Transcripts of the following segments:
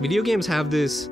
Video games have this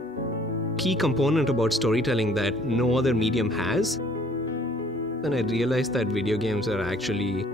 key component about storytelling that no other medium has. And I realized that video games are actually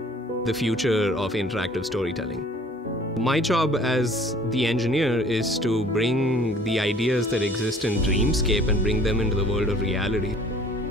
the future of interactive storytelling. My job as the engineer is to bring the ideas that exist in Dreamscape and bring them into the world of reality.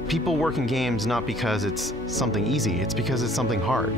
People work in games not because it's something easy, it's because it's something hard.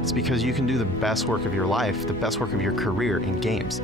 It's because you can do the best work of your life, the best work of your career in games.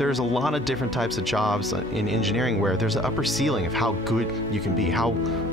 There's a lot of different types of jobs in engineering where there's an upper ceiling of how good you can be, how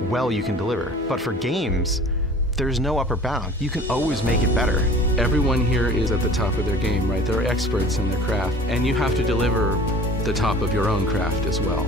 well you can deliver. But for games, there's no upper bound. You can always make it better. Everyone here is at the top of their game, right? They're experts in their craft, and you have to deliver the top of your own craft as well.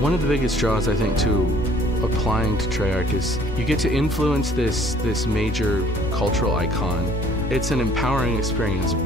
One of the biggest draws, I think, to applying to Treyarch is you get to influence this, this major cultural icon. It's an empowering experience.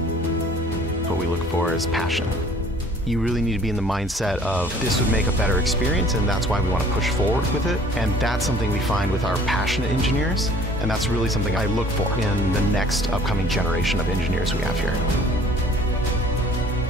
What we look for is passion you really need to be in the mindset of this would make a better experience and that's why we want to push forward with it. And that's something we find with our passionate engineers. And that's really something I look for in the next upcoming generation of engineers we have here.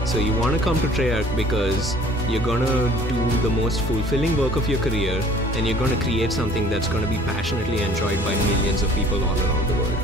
So you want to come to Treyarch because you're going to do the most fulfilling work of your career and you're going to create something that's going to be passionately enjoyed by millions of people all around the world.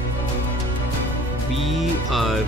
We are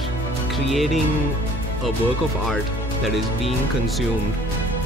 creating a work of art that is being consumed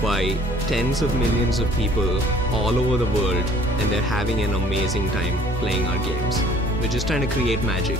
by tens of millions of people all over the world and they're having an amazing time playing our games. We're just trying to create magic.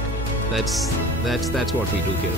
That's that's that's what we do here.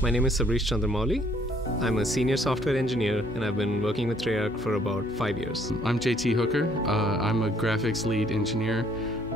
My name is Sabarish Chandramouli. I'm a senior software engineer and I've been working with Treyarch for about five years. I'm JT Hooker. Uh, I'm a graphics lead engineer.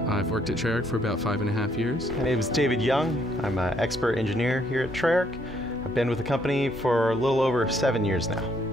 I've worked at Treyarch for about five and a half years. My name is David Young. I'm an expert engineer here at Treyarch. I've been with the company for a little over seven years now.